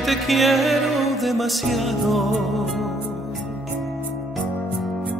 te quiero demasiado,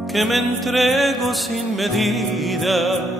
que me entrego sin medida,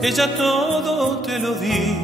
que ya todo te lo di,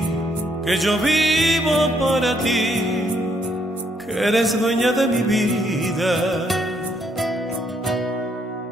que yo vivo para ti, que eres dueña de mi vida,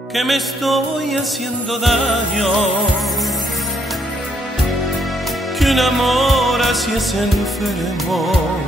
que me estoy haciendo daño un amor así es enfermo,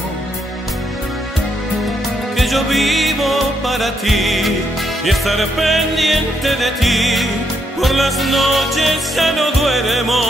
que yo vivo para ti y estar pendiente de ti, por las noches ya no duermo,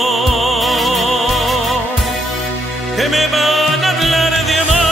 que me van a hablar de amar,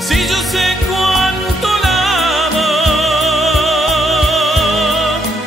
si yo sé cuánto la amo,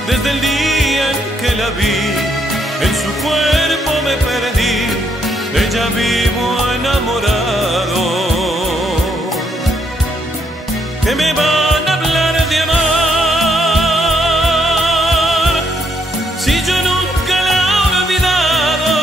desde el día en que la vi ella vivo enamorado. Que me van a hablar de amar, si yo nunca la he olvidado.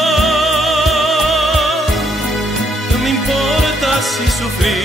No me importa si sufrí,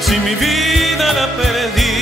si mi vida la perdí,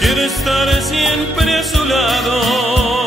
quiero estar siempre a su lado.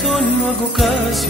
No hago caso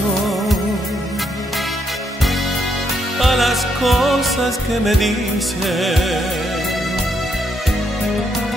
a las cosas que me dicen.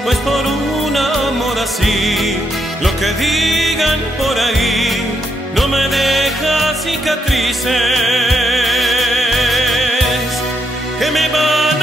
Pues por un amor así, lo que digan por ahí no me deja cicatrices. Que me van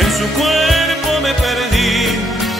en su cuerpo me perdí,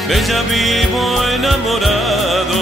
de ella vivo enamorado.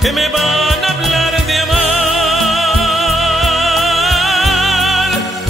Que me van a hablar de amar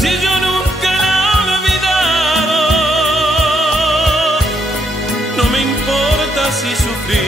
si yo nunca la he olvidado. No me importa si sufrí,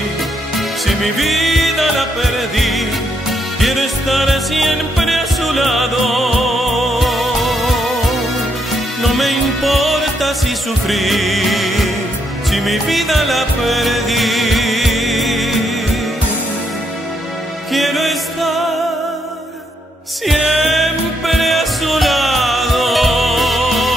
si mi vida la perdí, quiero estar siempre sufrí, si mi vida la perdí.